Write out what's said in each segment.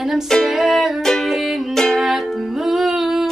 and I'm staring at the moon.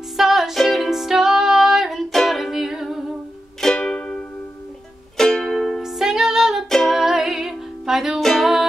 Saw a shooting star and thought of you. Sang a lullaby by the waterside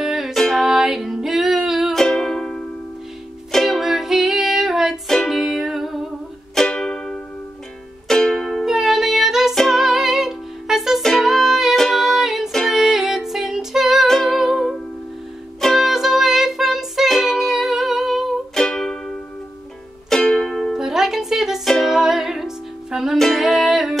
can see the stars from America.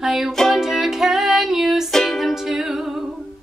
I wonder, can you see them too?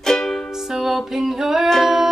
So open your eyes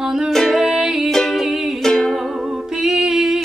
on the radio beat.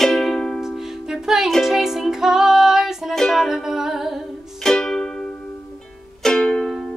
They're playing chasing cars, and I thought of us.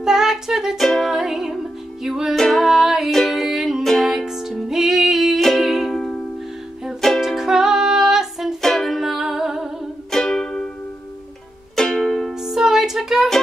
Back to the time you were lying next to me. I looked across and fell in love. So I took your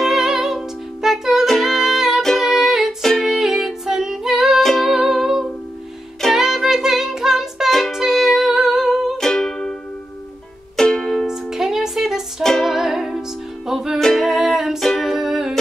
over Amsterdam?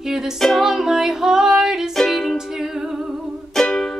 Hear the song my heart is beating to.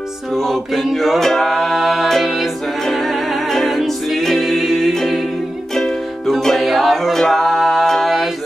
So open your eyes and see the way our horizon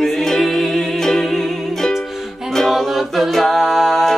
meet, and all of the lights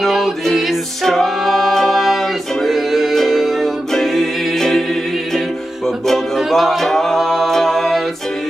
know these stars will bleed, but both of our hearts believe.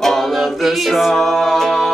All of the stars